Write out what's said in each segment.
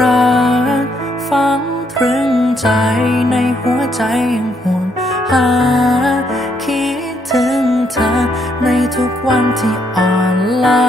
รักฝังตรึงใจในหัวใจยังห่วงหา คิดถึงเธอในทุกวันที่อ่อนล้า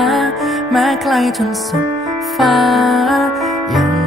แม้ไกลจนสุดฟ้ายัง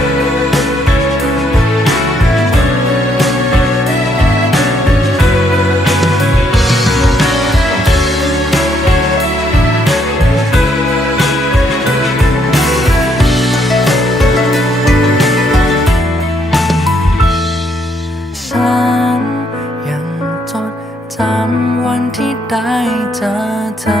ที่ได้เจอเธอ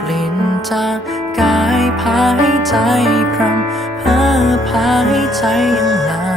กลิ่นจากกายพาให้ใจพรำเพ้อพาให้ใจยังหลา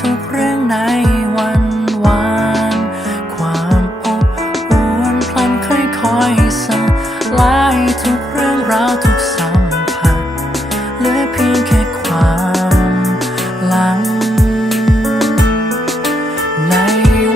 ทุกเรื่องในวันวานความอบอวนพลันค่อยคอยสลายทุกเรื่องราวทุกสัมผัสเหลือเพียงแค่ความหลัง ใน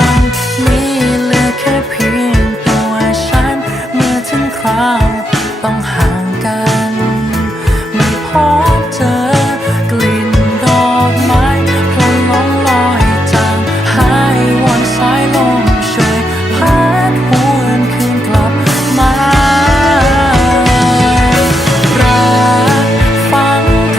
วันนี้เหลือแค่เพียงตัวฉัน เมื่อถึงคราวต้องหา